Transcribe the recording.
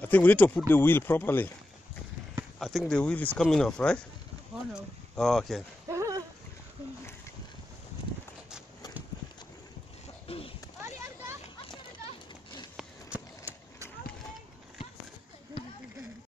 I think we need to put the wheel properly. I think the wheel is coming off, right? Oh no. Oh, okay.